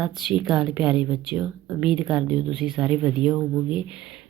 ਸਤਿ ਸ਼੍ਰੀ ਅਕਾਲ ਪਿਆਰੇ ਬੱਚਿਓ, ਉਮੀਦ ਕਰਦੇ ਹੋ ਤੁਸੀਂ ਸਾਰੇ ਵਧੀਆ ਹੋਵੋਗੇ।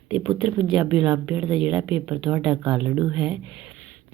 ਤੇ ਪੁੱਤਰ ਪੰਜਾਬੀ ਓਲੰਪੀਅਡ ਦਾ ਜਿਹੜਾ ਪੇਪਰ ਤੁਹਾਡਾ ਕੱਲ੍ਹ ਨੂੰ ਹੈ,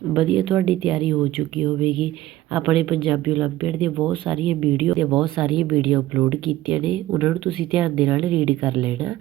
ਵਧੀਆ ਤੁਹਾਡੀ ਤਿਆਰੀ ਹੋ ਚੁੱਕੀ ਹੋਵੇਗੀ। ਆਪਣੇ ਪੰਜਾਬੀ ਓਲੰਪੀਅਡ ਦੀਆਂ ਬਹੁਤ ਸਾਰੀਆਂ ਵੀਡੀਓ ਤੇ ਬਹੁਤ ਸਾਰੀਆਂ ਵੀਡੀਓ ਅਪਲੋਡ ਕੀਤੀਆਂ ਨੇ, ਉਹਨਾਂ ਨੂੰ ਤੁਸੀਂ ਧਿਆਨ ਦੇ ਨਾਲ ਰੀਡ ਕਰ ਲੈਣਾ,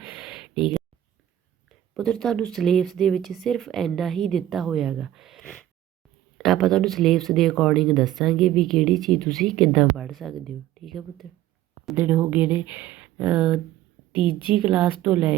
ਠੀਕ ਹੈ ਪੁੱਤਰ, ਤੁਹਾਨੂੰ ਸਿਲੇਬਸ ਦੇ ਵਿੱਚ ਸਿਰਫ ਇੰਨਾ ਹੀ ਦਿੱਤਾ ਹੋਇਆਗਾ। ਆਪਾਂ ਤੁਹਾਨੂੰ ਸਿਲੇਬਸ ਦੇ ਅਕੋਰਡਿੰਗ ਦੱਸਾਂਗੇ ਵੀ ਕਿਹੜੀ ਚੀਜ਼ ਤੁਸੀਂ ਕਿੱਦਾਂ ਪੜ੍ਹ ਸਕਦੇ ਹੋ, ਠੀਕ ਹੈ ਪੁੱਤਰ? ਦਿਨ ਹੋ ਗਏ ਨੇ ਤੀਜੀ ਕਲਾਸ ਤੋਂ ਲੈ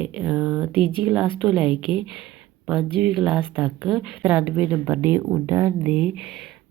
ਤੀਜੀ ਕਲਾਸ ਤੋਂ ਲੈ ਕੇ ਪੰਜਵੀਂ ਕਲਾਸ ਤੱਕ 93 ਨੰਬਰ ਨੇ, ਉਹਨਾਂ ਨੇ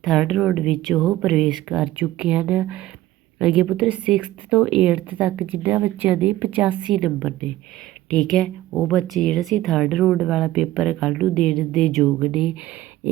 ਥਰਡ ਰੋਡ ਵਿੱਚ ਉਹ ਪ੍ਰਵੇਸ਼ ਕਰ ਚੁੱਕੇ ਹਨ। ਅੱਗੇ ਪੁੱਤਰ 6th ਤੋਂ 8th ਤੱਕ ਜਿਨ੍ਹਾਂ ਬੱਚਿਆਂ ਦੇ 85 ਨੰਬਰ ਨੇ। ਠੀਕ ਹੈ, ਉਹ ਬੱਚੇ ਜਿਹੜੇ ਸੀ ਥਰਡ ਰੋਡ ਵਾਲਾ ਪੇਪਰ ਕੱਲ੍ਹ ਨੂੰ ਦੇਣ ਦੇ ਯੋਗ ਨੇ।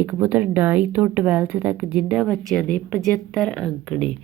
ਇੱਕ ਪੁੱਤਰ 9 ਤੋਂ 12th ਤੱਕ ਜਿਨ੍ਹਾਂ ਬੱਚਿਆਂ ਦੇ 75 ਅੰਕ ਨੇ।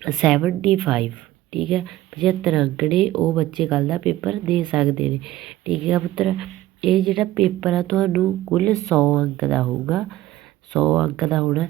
75 ਠੀਕ ਹੈ? 75 ਅੰਕ ਨੇ ਉਹ ਬੱਚੇ ਕੱਲ੍ਹ ਦਾ ਪੇਪਰ ਦੇ ਸਕਦੇ ਨੇ, ਠੀਕ ਹੈ? ਪੁੱਤਰ, ਇਹ ਜਿਹੜਾ ਪੇਪਰ ਆ ਤੁਹਾਨੂੰ ਕੁੱਲ ਸੌ ਅੰਕ ਦਾ ਹੋਊਗਾ, ਸੌ ਅੰਕ ਦਾ ਹੋਣਾ।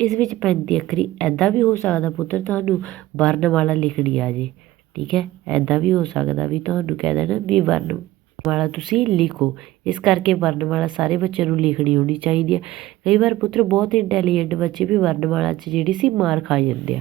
ਇਸ ਵਿੱਚ 35 ਅੱਖਰੀ ਐਦਾਂ ਵੀ ਹੋ ਸਕਦਾ ਪੁੱਤਰ ਤੁਹਾਨੂੰ ਵਰਨਮਾਲਾ ਲਿਖਣੀ ਆ ਜੇ, ਠੀਕ ਹੈ? ਐਦਾਂ ਵੀ ਹੋ ਸਕਦਾ ਵੀ ਤੁਹਾਨੂੰ ਕਹਿ ਦੇਣਾ ਵੀ ਵਰਨਮਾਲਾ ਤੁਸੀਂ ਲਿਖੋ। ਇਸ ਕਰਕੇ ਵਰਨਮਾਲਾ ਸਾਰੇ ਬੱਚਿਆਂ ਨੂੰ ਲਿਖਣੀ ਆਉਣੀ ਚਾਹੀਦੀ ਹੈ ਕਈ ਵਾਰ ਪੁੱਤਰ ਬਹੁਤ ਇੰਟੈਲੀਜੈਂਟ ਬੱਚੇ ਵੀ ਵਰਨਮਾਲਾ 'ਚ ਜਿਹੜੀ ਸੀ ਮਾਰ ਖਾ ਜਾਂਦੇ ਆ।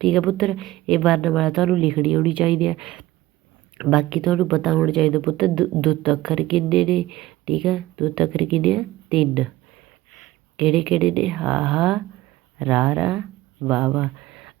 ਠੀਕ ਹੈ ਪੁੱਤਰ, ਇਹ ਵਰਨਮਾਲਾ ਤੁਹਾਨੂੰ ਲਿਖਣੀ ਆਉਣੀ ਚਾਹੀਦੀ ਹੈ। ਬਾਕੀ ਤੁਹਾਨੂੰ ਪਤਾ ਹੋਣਾ ਚਾਹੀਦਾ ਪੁੱਤਰ ਦੁੱਤ ਅੱਖਰ ਕਿੰਨੇ ਨੇ? ਠੀਕ ਹੈ ਦੁੱਤ ਅੱਖਰ ਕਿੰਨੇ ਆ? ਤਿੰਨ। ਕਿਹੜੇ ਕਿਹੜੇ ਨੇ? ਹਾ ਹਾ, ਰਾ ਰਾ, ਵਾ ਵਾ।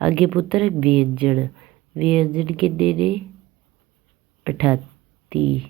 ਅੱਗੇ ਪੁੱਤਰ, ਵਿਅੰਜਨ। ਵਿਅੰਜਨ ਕਿੰਨੇ ਨੇ? 38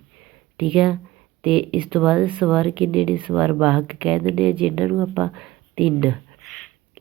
ਠੀਕ ਹੈ, ਤੇ ਇਸ ਤੋਂ ਬਾਅਦ ਸਵਰ ਕਿੰਨੇ ਨੇ? ਸਵਰ ਵਾਹਕ ਕਹਿ ਦਿੰਦੇ ਆ ਜਿਨ੍ਹਾਂ ਨੂੰ ਆਪਾਂ ਤਿੰਨ।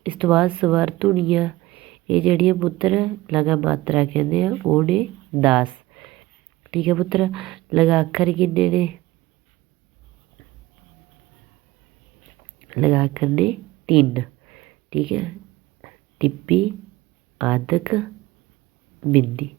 ਇਸ ਤੋਂ ਬਾਅਦ ਸਵਰ ਧੁਨੀਆਂ। ਇਹ ਜਿਹੜੀਆਂ ਪੁੱਤਰ ਲਗਾ ਮਾਤਰਾ ਕਹਿੰਦੇ ਆ, ਉਹ ਨੇ 10 ਠੀਕ ਹੈ ਪੁੱਤਰ, ਲਗਾ ਅੱਖਰ ਕਿੰਨੇ ਨੇ? ਲਗਾ ਅੱਖਰ ਨੇ 3 ਠੀਕ ਹੈ, ਟਿੱਪੀ, ਆਦਕ, ਬਿੰਦੀ।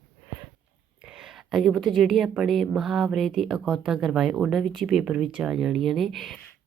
ਅੱਗੇ ਪੁੱਤ ਜਿਹੜੀ ਆਪਣੇ ਮੁਹਾਵਰੇ ਤੇ ਅਕੌਤਾਂ ਕਰਵਾਏ, ਉਹਨਾਂ ਵਿੱਚ ਹੀ ਪੇਪਰ ਵਿੱਚ ਆ ਜਾਣੀਆਂ ਨੇ।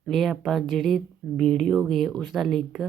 ਇਹ ਆਪਾਂ ਜਿਹੜੇ ਵੀਡੀਓ ਗਏ ਉਸ ਦਾ ਲਿੰਕ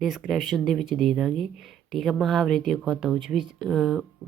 ਡਿਸਕ੍ਰਿਪਸ਼ਨ ਦੇ ਵਿੱਚ ਦੇ ਦਾਂਗੇ। ਠੀਕ ਹੈ ਮੁਹਾਵਰੇ ਦੀਆਂ ਅਕੌਤਾਂ ਉਸ ਵਿੱਚ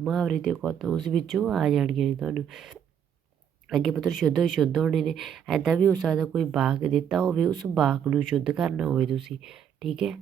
ਮੁਹਾਵਰੇ ਦੀਆਂ ਅਕੌਤਾਂ ਉਸ ਵਿੱਚੋਂ ਆ ਜਾਣਗੀਆਂ ਨੇ ਤੁਹਾਨੂੰ। ਅੱਗੇ ਪੁੱਤਰ ਸ਼ੁੱਧ ਸ਼ੁੱਧ ਹੋਣੇ ਨੇ। ਐਦਾਂ ਵੀ ਹੋ ਸਕਦਾ ਕੋਈ ਬਾਕ ਦਿੱਤਾ ਹੋਵੇ, ਉਸ ਬਾਕ ਨੂੰ ਸ਼ੁੱਧ ਕਰਨਾ ਹੋਵੇ ਤੁਸੀਂ, ਠੀਕ ਹੈ?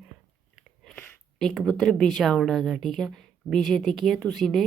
ਇੱਕ ਪੁੱਤਰ ਵਿਸ਼ਾ ਆਉਣਾ ਗਾ ਠੀਕ ਹੈ? ਵਿਸ਼ੇ 'ਤੇ ਕੀ ਹੈ? ਤੁਸੀਂ ਨੇ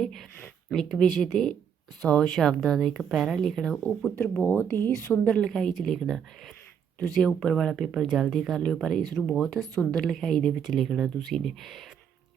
ਇੱਕ ਵਿਸ਼ੇ 'ਤੇ 100 ਸ਼ਬਦਾਂ ਦਾ ਇੱਕ ਪੈਰਾ ਲਿਖਣਾ, ਉਹ ਪੁੱਤਰ ਬਹੁਤ ਹੀ ਸੁੰਦਰ ਲਿਖਾਈ 'ਚ ਲਿਖਣਾ। ਤੁਸੀਂ ਉੱਪਰ ਵਾਲਾ ਪੇਪਰ ਜਲਦੀ ਕਰ ਲਿਓ, ਪਰ ਇਸ ਨੂੰ ਬਹੁਤ ਸੁੰਦਰ ਲਿਖਾਈ ਦੇ ਵਿੱਚ ਲਿਖਣਾ ਤੁਸੀਂ ਨੇ।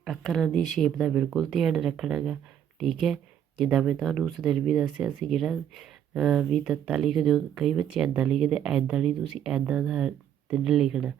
ਅੱਖਰਾਂ ਦੀ ਸ਼ੇਪ ਦਾ ਬਿਲਕੁਲ ਧਿਆਨ ਰੱਖਣਾ ਗਾ ਠੀਕ ਹੈ? ਜਿੱਦਾਂ ਮੈਂ ਤੁਹਾਨੂੰ ਉਸ ਦਿਨ ਵੀ ਦੱਸਿਆ ਸੀ ਜਿਹੜਾ ਵੀ ਤੱਤਾ ਲਿਖਦੇ ਹੋ, ਕਈ ਬੱਚੇ ਐਦਾਂ ਲਿਖਦੇ ਐਦਾਂ ਨਹੀਂ ਤੁਸੀਂ ਐਦਾਂ ਦਾ ਦਿਨ ਲਿਖਣਾ।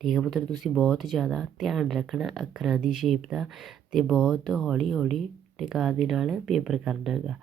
ਠੀਕ ਹੈ ਪੁੱਤਰ, ਤੁਸੀਂ ਬਹੁਤ ਜ਼ਿਆਦਾ ਧਿਆਨ ਰੱਖਣਾ ਅੱਖਰਾਂ ਦੀ ਸ਼ੇਪ ਦਾ ਤੇ ਬਹੁਤ ਹੌਲੀ ਹੌਲੀ ਟਿਕਾ ਦੇ ਨਾਲ ਪੇਪਰ ਕਰਨਾ ਗਾ।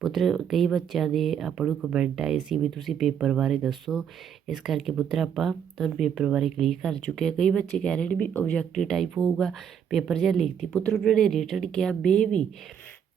ਪੁੱਤਰ, ਕਈ ਬੱਚਿਆਂ ਦੇ ਆਪਾਂ ਨੂੰ ਕਮੈਂਟ ਆਏ ਸੀ ਵੀ ਤੁਸੀਂ ਪੇਪਰ ਬਾਰੇ ਦੱਸੋ। ਇਸ ਕਰਕੇ ਪੁੱਤਰ, ਆਪਾਂ ਤੁਹਾਨੂੰ ਪੇਪਰ ਬਾਰੇ ਕਲੀਅਰ ਕਰ ਚੁੱਕੇ ਹਾਂ। ਕਈ ਬੱਚੇ ਕਹਿ ਰਹੇ ਨੇ ਵੀ ਆਬਜੈਕਟਿਵ ਟਾਈਪ ਹੋਊਗਾ, ਪੇਪਰ ਜਾਂ ਲਿਖਤੀ। ਪੁੱਤਰ, ਉਹਨਾਂ ਨੇ ਰਿਟਨ ਕਿਹਾ, ਬੇ ਵੀ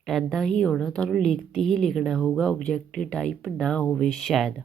ਐਦਾਂ ਹੀ ਹੋਣਾ, ਤੁਹਾਨੂੰ ਲਿਖਤੀ ਹੀ ਲਿਖਣਾ ਹੋਊਗਾ ਆਬਜੈਕਟਿਵ ਟਾਈਪ ਨਾ ਹੋਵੇ ਸ਼ਾਇਦ।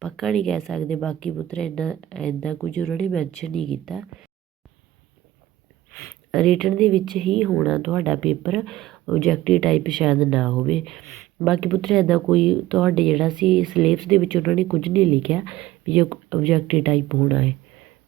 ਪੱਕਾ ਨਹੀਂ ਕਹਿ ਸਕਦੇ। ਬਾਕੀ ਪੁੱਤਰ, ਇੰਨਾ ਐਦਾਂ ਕੁਝ ਉਹਨਾਂ ਨੇ ਮੈਂਸ਼ਨ ਨਹੀਂ ਕੀਤਾ। ਰਿਟਨ ਦੇ ਵਿੱਚ ਹੀ ਹੋਣਾ ਤੁਹਾਡਾ ਪੇਪਰ। ਓਬਜੈਕਟਿਵ ਟਾਈਪ ਸ਼ਾਇਦ ਨਾ ਹੋਵੇ। ਬਾਕੀ ਪੁੱਤਰ ਐਦਾਂ ਕੋਈ ਤੁਹਾਡੇ ਜਿਹੜਾ ਸੀ ਸਿਲੇਬਸ ਦੇ ਵਿੱਚ ਉਹਨਾਂ ਨੇ ਕੁਝ ਨਹੀਂ ਲਿਖਿਆ ਵੀ ਜੋ ਓਬਜੈਕਟਿਵ ਟਾਈਪ ਹੋਣਾ ਹੈ।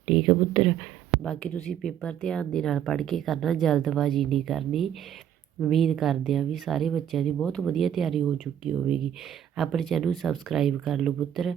ਠੀਕ ਹੈ ਪੁੱਤਰ? ਬਾਕੀ ਤੁਸੀਂ ਪੇਪਰ ਧਿਆਨ ਦੇ ਨਾਲ ਪੜ੍ਹ ਕੇ ਕਰਨਾ, ਜਲਦਬਾਜ਼ੀ ਨਹੀਂ ਕਰਨੀ। ਉਮੀਦ ਕਰਦੇ ਆ ਵੀ ਸਾਰੇ ਬੱਚਿਆਂ ਦੀ ਬਹੁਤ ਵਧੀਆ ਤਿਆਰੀ ਹੋ ਚੁੱਕੀ ਹੋਵੇਗੀ। ਆਪਣੇ ਚੈਨਲ ਨੂੰ ਸਬਸਕ੍ਰਾਈਬ ਕਰ ਲਓ ਪੁੱਤਰ।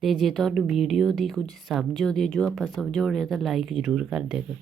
ਤੇ ਜੇ ਤੁਹਾਨੂੰ ਵੀਡੀਓ ਦੀ ਕੁਝ ਸਮਝ ਆਉਂਦੀ ਹੈ, ਜੋ ਆਪਾਂ ਸਮਝਾਉਣੇ ਆ ਤਾਂ ਲਾਈਕ ਜ਼ਰੂਰ ਕਰ ਦਿਆ ਕਰੋ।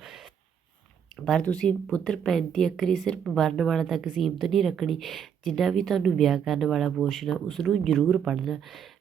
ਪਰ ਤੁਸੀਂ ਪੁੱਤਰ 35 ਅੱਖਰੀ ਸਿਰਫ ਮਰਨ ਵਰਨਮਾਲਾ ਤੱਕ ਸੀਮਤ ਨਹੀਂ ਰੱਖਣੀ, ਜਿੰਨਾ ਵੀ ਤੁਹਾਨੂੰ ਵਿਆਹ ਕਰਨ ਵਾਲਾ ਪੋਸ਼ਣ ਆ ਉਸ ਨੂੰ ਜ਼ਰੂਰ ਪੜ੍ਹਨਾ।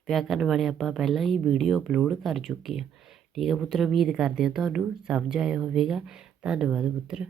ਵਿਆਹ ਕਰਨ ਵਾਲੇ ਆਪਾਂ ਪਹਿਲਾਂ ਹੀ ਵੀਡੀਓ ਅਪਲੋਡ ਕਰ ਚੁੱਕੇ ਹਾਂ ਠੀਕ ਹੈ ਪੁੱਤਰ, ਉਮੀਦ ਕਰਦੇ ਹਾਂ ਤੁਹਾਨੂੰ ਸਮਝ ਆਇਆ ਹੋਵੇਗਾ। ਧੰਨਵਾਦ ਪੁੱਤਰ।